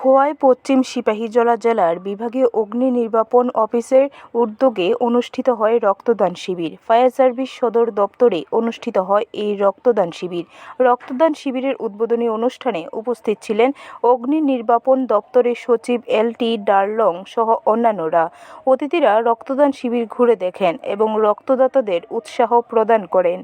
খোয়াই পশ্চিম সিপাহীজলা জেলার বিভাগীয় অগ্নি নির্বাপন অফিসের উদ্যোগে অনুষ্ঠিত হয় রক্তদান শিবির। ফায়ার সার্ভিস সদর দপ্তরে অনুষ্ঠিত হয় এই রক্তদান শিবির। রক্তদান শিবিরের উদ্বোধনী অনুষ্ঠানে উপস্থিত ছিলেন অগ্নি নির্বাপন দপ্তরের সচিব এল টি ডার্লং সহ অন্যান্যরা। অতিথিরা রক্তদান শিবির ঘুরে দেখেন এবং রক্তদাতাদের উৎসাহ প্রদান করেন।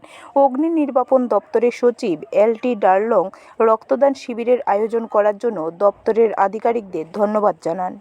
অগ্নি নির্বাপন দপ্তরের সচিব এল টি ডার্লং রক্তদান শিবিরের আয়োজন করার জন্য দপ্তরের আধিকারিকদের ধন্যবাদ জানান।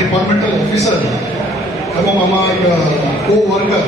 ডিপার্টমেন্টাল অফিসার এবং আমার কো ওয়ার্কার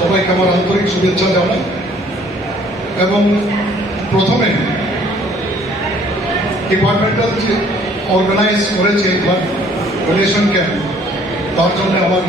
সবাইকে আমার আন্তরিক শুভেচ্ছা জানাই। এবং প্রথমে ডিপার্টমেন্টাল যে অর্গানাইজ করেছে ব্লাড ডোনেশন ক্যাম্প তার জন্য আমার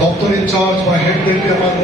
দপ্তর ইনচার্জ বা হেডদেরকে আমার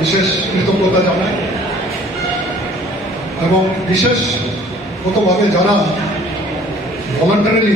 বিশেষ কৃতজ্ঞতা জানাই। এবং বিশেষগতভাবে যারা ভলান্টারিলি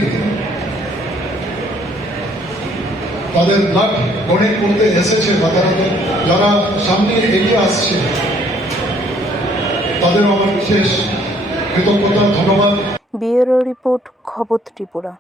তাদের ব্লাড ডোনেট করতে এসেছে বা তারা যারা সামনে এগিয়ে আসছে তাদের আমার বিশেষ কৃতজ্ঞতা, ধন্যবাদ। বিয়ের রিপোর্ট, খবর ত্রিপুরা।